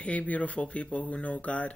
Hey, beautiful people who know God.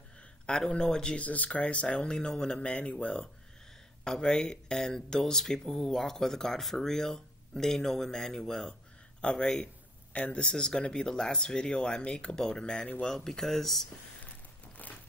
I don't know a Jesus Christ. I only know an Emmanuel. All right. And those people who walk with God for real, they know Emmanuel. All right. And this is going to be the last video I make about Emmanuel because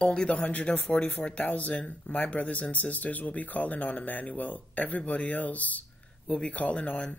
only the 144,000, my brothers and sisters, will be calling on Emmanuel. Everybody else will be calling on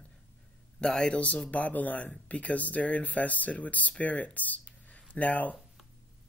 the idols of Babylon because they're infested with spirits. Now,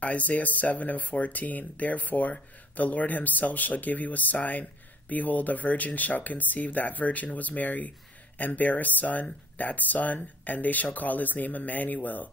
Isaiah 7 and 14, Therefore, the Lord himself shall give you a sign. Behold, a virgin shall conceive, that virgin was Mary, and bear a son, that son, and they shall call his name Emmanuel.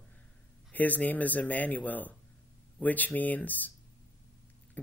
His name is Emmanuel, which means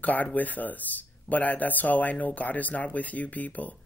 God with us. But I, that's how I know God is not with you people.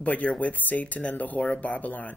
But you're with Satan and the whore of Babylon.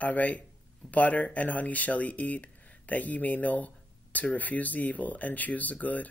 All right? Butter and honey shall he eat, that he may know to refuse the evil and choose the good.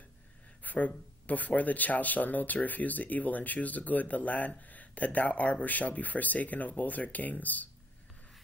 For before the child shall know to refuse the evil and choose the good, the land that thou arbor shall be forsaken of both her kings.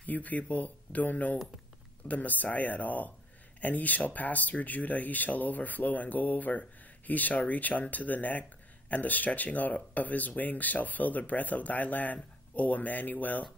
You people don't know the Messiah at all. And he shall pass through Judah, he shall overflow and go over, he shall reach unto the neck, and the stretching out of his wings shall fill the breadth of thy land, O Emmanuel.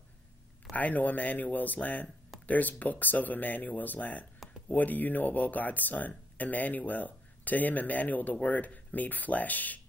I know Emmanuel's land. There's books of Emmanuel's land. What do you know about God's Son? Emmanuel. To him, Emmanuel, the Word made flesh.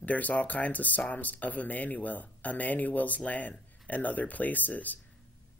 There's all kinds of Psalms of Emmanuel, Emmanuel's land, and other places.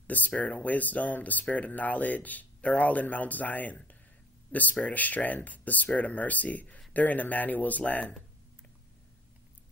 The Spirit of wisdom, the Spirit of knowledge, they're all in Mount Zion. The Spirit of strength, the Spirit of mercy, they're in Emmanuel's land.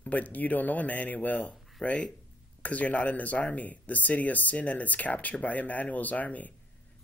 But you don't know Emmanuel, right? Because you're not in his army. The city of sin and it's captured by Emmanuel's army,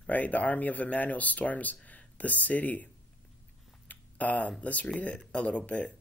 right? The army of Emmanuel storms the city. Um, let's read it a little bit.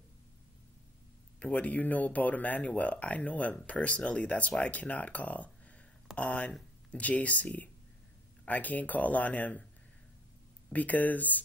What do you know about Emmanuel? I know him personally. That's why I cannot call on JC. I can't call on him because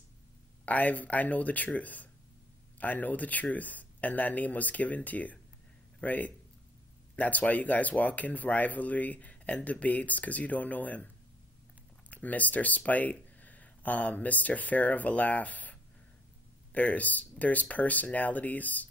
I've I know the truth. I know the truth and that name was given to you, right? That's why you guys walk in rivalry and debates because you don't know him. Mr. Spite, um, Mr. Fair of a Laugh. There's there's personalities.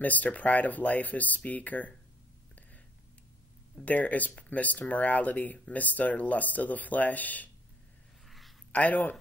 Mr. Pride of Life is speaker. There is Mr. Morality, Mr. Lust of the Flesh. I don't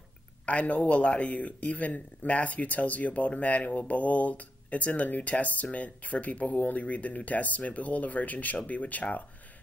I know a lot of you. Even Matthew tells you about Emmanuel. Behold, it's in the New Testament for people who only read the New Testament. Behold, a virgin shall be with child,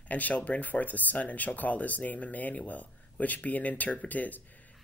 and shall bring forth a son, and shall call his name Emmanuel, which being interpreted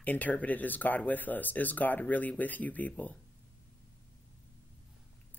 interpreted as God with us. Is God really with you, people?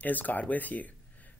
Is God with you?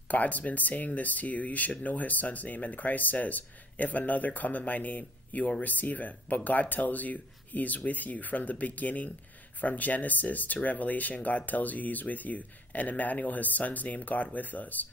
God's been saying this to you. You should know his son's name. And Christ says, If another come in my name, you will receive him. But God tells you he's with you from the beginning, from Genesis to Revelation. God tells you he's with you. And Emmanuel, his son's name, God with us.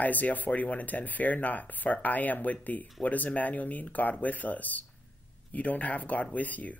Isaiah 41 and 10 Fear not, for I am with thee. What does Emmanuel mean? God with us. You don't have God with you.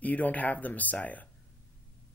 You don't have the Messiah,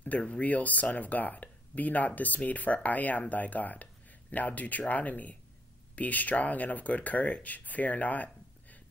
the real Son of God. Be not dismayed, for I am thy God. Now, Deuteronomy Be strong and of good courage. Fear not,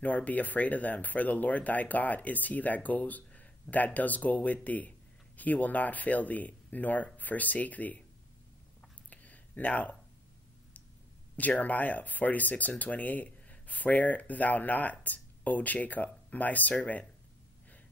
nor be afraid of them, for the Lord thy God is he that goes, that does go with thee. He will not fail thee, nor forsake thee. Now, Jeremiah 46 and 28 Fear thou not, O Jacob, my servant,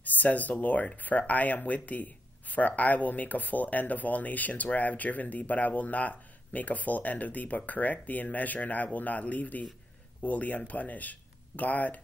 says the Lord, for I am with thee. For I will make a full end of all nations where I have driven thee, but I will not make a full end of thee, but correct thee in measure, and I will not leave thee wholly unpunished. God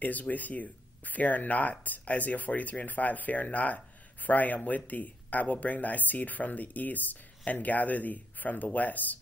is with you. Fear not. Isaiah 43 and 5. Fear not, for I am with thee. I will bring thy seed from the east and gather thee from the west.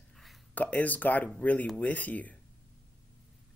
Is God really with you?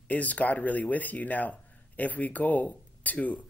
Is God really with you? Now, if we go to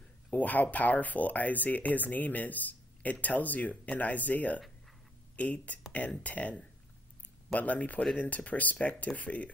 how powerful Isaiah his name is, it tells you in Isaiah 8 and 10. But let me put it into perspective for you.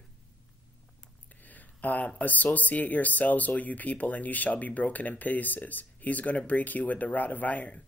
Um, associate yourselves, O you people, and you shall be broken in pieces. He's going to break you with the rod of iron.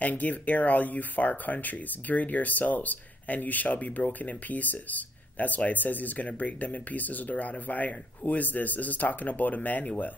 And give air, all you far countries. Gird yourselves, and you shall be broken in pieces. That's why it says he's going to break them in pieces with the rod of iron. Who is this? This is talking about Emmanuel.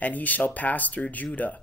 And he shall pass through Judah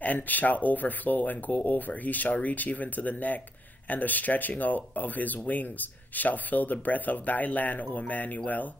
and shall overflow and go over. He shall reach even to the neck, and the stretching out of his wings shall fill the breadth of thy land, O Emmanuel.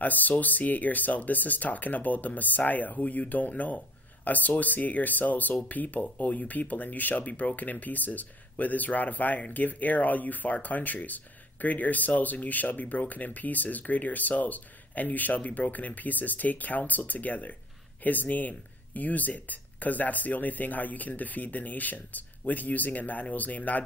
Associate yourself. This is talking about the Messiah, who you don't know. Associate yourselves, O people, O you people, and you shall be broken in pieces with his rod of iron. Give ear, all you far countries. Gird yourselves, and you shall be broken in pieces. Gird yourselves, and you shall be broken in pieces. Take counsel together. His name, use it, because that's the only thing how you can defeat the nations with using Emmanuel's name, not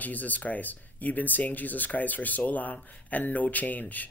Jesus Christ. You've been saying Jesus Christ for so long and no change.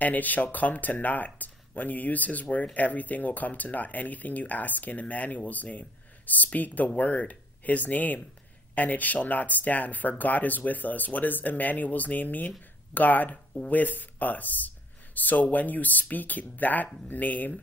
And it shall come to naught. When you use his word, everything will come to naught. Anything you ask in Emmanuel's name. Speak the word, his name, and it shall not stand, for God is with us. What does Emmanuel's name mean? God with us. So when you speak that name,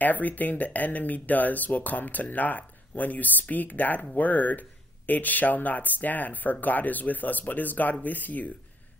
everything the enemy does will come to naught. When you speak that word, it shall not stand, for God is with us. But is God with you?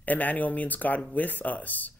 Emmanuel means God with us.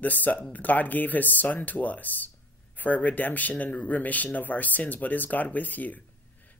The son, God gave his son to us for redemption and remission of our sins. But is God with you?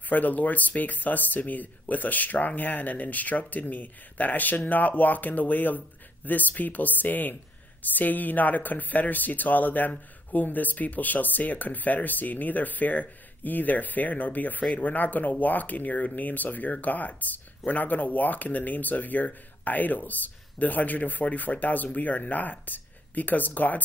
For the Lord spake thus to me with a strong hand and instructed me that I should not walk in the way of this people, saying, Say ye not a confederacy to all of them whom this people shall say a confederacy, neither fear either fear nor be afraid. We're not going to walk in your names of your gods. We're not going to walk in the names of your idols. The 144,000, we are not. Because God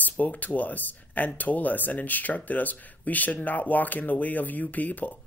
spoke to us and told us and instructed us we should not walk in the way of you people.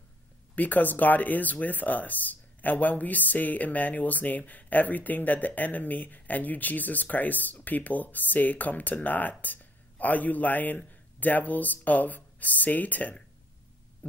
Because God is with us. And when we say Emmanuel's name, everything that the enemy and you, Jesus Christ people, say come to naught. Are you lying devils of Satan?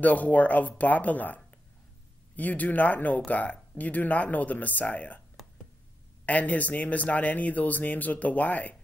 the whore of Babylon. You do not know God. You do not know the Messiah. And his name is not any of those names with the Y.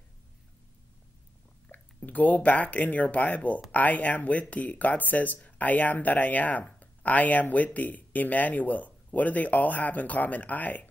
Go back in your Bible. I am with thee. God says, I am that I am. I am with thee. Emmanuel. What do they all have in common? I.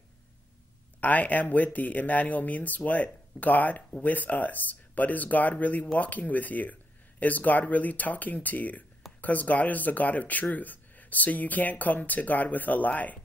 I am with thee. Emmanuel means what? God with us. But is God really walking with you? Is God really talking to you? because God is the God of truth. So you can't come to God with a lie.